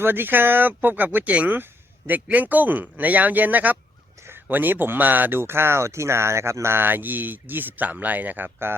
สวัสดีครับพบกับกูเจ๋งเด็กเลี้ยงกุ้งในยามเย็นนะครับ วันนี้ผมมาดูข้าวที่นานะครับ นายี่ยี่สิบสามไร่นะครับก็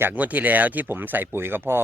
จากงวดที่แล้วที่ผมใส่ปุ๋ยกับพ่อ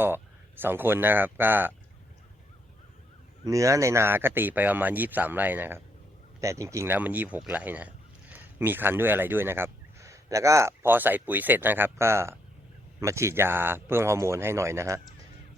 สองคนนะครับก็ เนื้อในนาก็ตีไปประมาณยี่สามไร่นะครับ แต่จริง ๆ แล้วมันยี่หกไร่นะ มีคันด้วยอะไรด้วยนะครับ แล้วก็พอใส่ปุ๋ยเสร็จนะครับ ก็มาฉีดยาเพิ่มฮอร์โมนให้หน่อยนะฮะ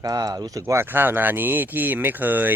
ก็รู้สึกว่าข้าวนานี้ที่ไม่เคย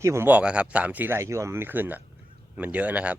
ที่ผมบอกอะครับสามสีไรที่ว่ามันไม่ขึ้นอะมันเยอะนะครับ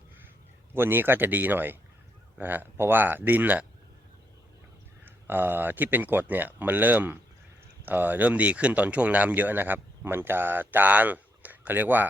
วันนี้ก็จะดีหน่อยนะฮะเพราะว่าดินอะเอ่อที่เป็นกรดเนี่ยมันเริ่มเอ่อเริ่มดีขึ้นตอนช่วงน้ำเยอะนะครับ มันจะจางเขาเรียกว่า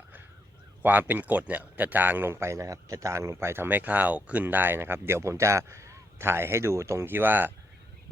ความเป็นกรดเนี่ยจะจางลงไปนะครับ จะจางลงไปทำให้ข้าวขึ้นได้นะครับ เดี๋ยวผมจะถ่ายให้ดูตรงที่ว่า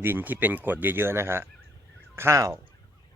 ดินที่เป็นกรดเยอะๆนะฮะข้าว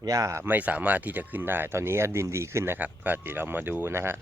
หญ้าไม่สามารถที่จะขึ้นได้ ตอนนี้ดินดีขึ้นนะครับ ก็เดี๋ยวเรามาดูนะฮะ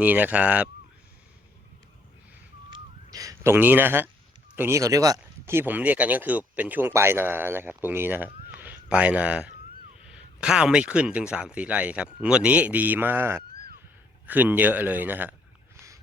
นี่นะครับ ตรงนี้นะฮะ ตรงนี้เขาเรียกว่าที่ผมเรียกกันก็คือเป็นช่วงปลายนานะครับ ตรงนี้นะฮะ ปลายนา ข้าวไม่ขึ้นถึงสามสี่ไร่ครับ งวดนี้ดีมาก ขึ้นเยอะเลยนะฮะ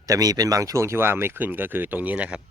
แต่มีเป็นบางช่วงที่ว่าไม่ขึ้นก็คือตรงนี้นะครับ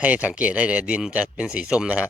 ให้สังเกตได้เลยดินจะเป็นสีส้มนะฮะ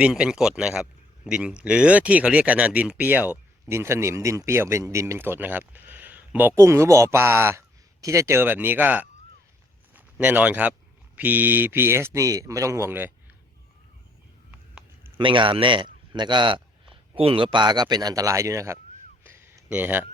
ดินเป็นกรดนะครับ ดิน หรือที่เขาเรียกกันนะดินเปรี้ยว ดินสนิมดินเปรี้ยวเป็นดินเป็นกรดนะครับบ่อกุ้งหรือบ่อปลาที่จะเจอแบบนี้ก็ แน่นอนครับ P PS นี่ไม่ต้องห่วงเลย ไม่งามแน่ แล้วก็กุ้งหรือปลาก็เป็นอันตรายด้วยนะครับนี่ฮะ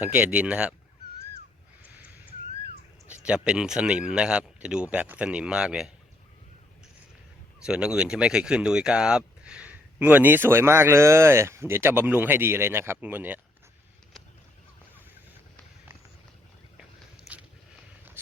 สังเกตดินนะครับ จะเป็นสนิมนะครับ จะดูแบบสนิมมากเลย ส่วนตรงอื่นที่ไม่เคยขึ้นดูครับ งวดนี้สวยมากเลย เดี๋ยวจะบำรุงให้ดีเลยนะครับงวดนี้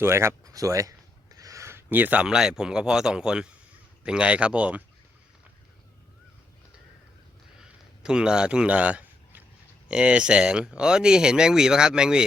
สวยครับ สวยยี่สามไร่ ผมกับพ่อสองคน เป็นไงครับผม ทุ่งนาทุ่งนา เอแสงอ๋อนี่เห็นแมงวีปะครับ แมงวี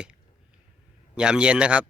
ยามเย็นนะครับ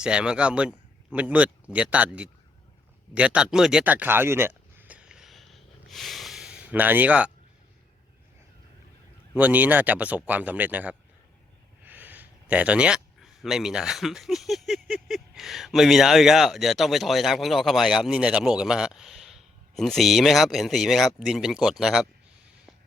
แสงมันก็มืดมืดมืดเดี๋ยวตัด เดี๋ยวตัดมืดเดี๋ยวตัดขาวอยู่เนี่ย นานี้ก็งวดนี้น่าจะประสบความสำเร็จนะครับ แต่ตอนเนี้ยไม่มีน้ำ ไม่มีน้ำอีกแล้ว เดี๋ยวต้องไปทอยน้ำข้างนอกเข้ามาครับ นี่ในสำรวจกันมาฮะ เห็นสีไหมครับ เห็นสีไหมครับ ดินเป็นกรดนะครับ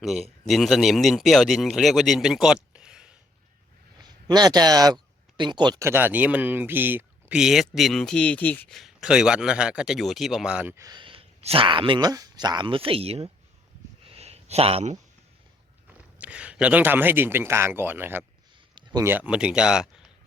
นี่ ดินสนิม ดินเปรี้ยว ดินเขาเรียกว่าดินเป็นกรด น่าจะเป็นกรดขนาดนี้มันพีพีเอสดินที่ที่เคยวัดนะฮะ ก็จะอยู่ที่ประมาณสามเองมั้งสามหรือสี่ สามเราต้องทำให้ดินเป็นกลางก่อนนะครับ พวกเนี้ยมันถึงจะ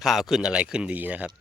ข้าวขึ้นอะไรขึ้นดีนะครับ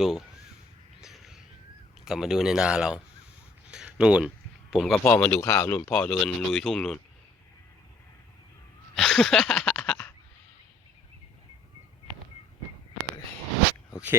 ดู กลับมาดูในนาเรา นู่น ผมกับพ่อมาดูข้าวนู่น พ่อเดินลุยทุ่งนู่น โอเค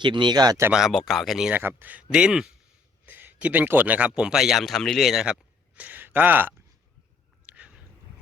คลิปนี้ก็จะมาบอกกล่าวแค่นี้นะครับ ดินที่เป็นกรดนะครับ ผมพยายามทำเรื่อยๆนะครับ ก็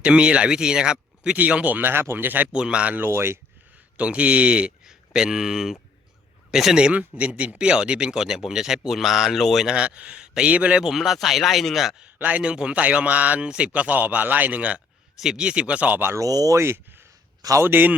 จะมีหลายวิธีนะครับ วิธีของผมนะฮะผมจะใช้ปูนมานโรย ตรงที่เป็นเป็นสนิมดินดินเปรี้ยวดินเป็นกรดเนี่ยผมจะใช้ปูนมานโรยนะฮะตีไปเลยผมใส่ไร่หนึ่งอะไร่หนึ่งผมใส่ประมาณสิบกระสอบอะไร่หนึ่งอะสิบยี่สิบกระสอบอะโรยเขาดิน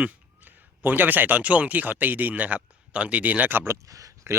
ผมจะไปใส่ตอนช่วงที่เขาตีดินนะครับ ตอนตีดินแล้วขับรถ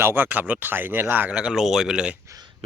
เราก็ขับรถไถเนี่ยลากแล้วก็โรยไปเลย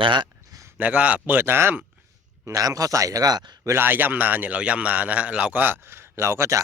นะฮะแล้วก็เปิดน้ำ น้ำเข้าใส่แล้วก็ เวลาย่ำนาเนี่ยเราย่ำนานะฮะเราก็เราก็จะ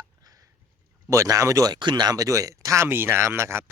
เปิดน้ำไปด้วย ขึ้นน้ำไปด้วย ถ้ามีน้ำนะครับ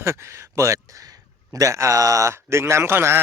เปิดเดอ่อดึงน้ำเข้านา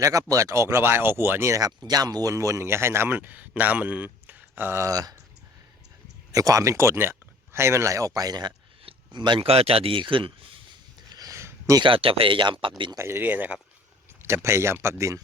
แล้วก็เปิดออกระบายออกหัวนี่นะครับย่ำวนๆอย่างเงี้ยให้น้ำมันน้ำมันเอ่อไอความเป็นกรดเนี่ย ให้มันไหลออกไปนะฮะมันก็จะดีขึ้น นี่ก็จะพยายามปรับดินไปเรื่อยๆนะครับ จะพยายามปรับดิน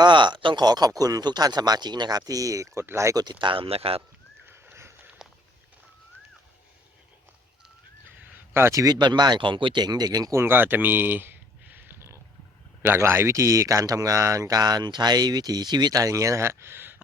ก็ต้องขอขอบคุณทุกท่านสมาชิกนะครับ ที่กดไลค์กดติดตามนะครับ ก็ชีวิตบ้านๆของก๋วยเจ๋งเด็กเลี้ยงกุ้งก็จะมีหลากหลายวิธีการทำงาน การใช้วิถีชีวิตอะไรอย่างเงี้ยนะฮะ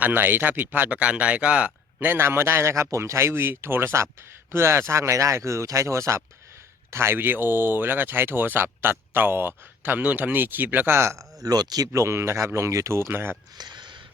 อันไหนถ้าผิดพลาดประการใดก็แนะนำมาได้นะครับ ผมใช้วีโทรศัพท์ เพื่อสร้างรายได้คือใช้โทรศัพท์ถ่ายวิดีโอแล้วก็ใช้โทรศัพท์ตัดต่อทำนู่นทำนี่คลิปแล้วก็ โหลดคลิปลงนะครับ ลง YouTube นะครับ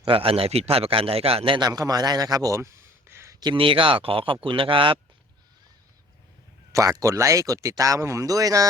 ก็อันไหนผิดพลาดประการใดก็แนะนำเข้ามาได้นะครับผม คลิปนี้ก็ขอขอบคุณนะครับ ฝากกดไลค์กดติดตามให้ผมด้วยนะ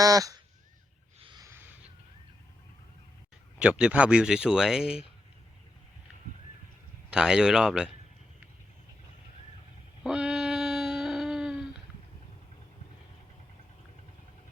จบด้วยภาพวิวสวยๆ ถ่ายโดยรอบเลยว้า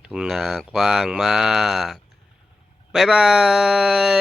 ทุ่งนากว้างมาก บ๊ายบา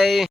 ย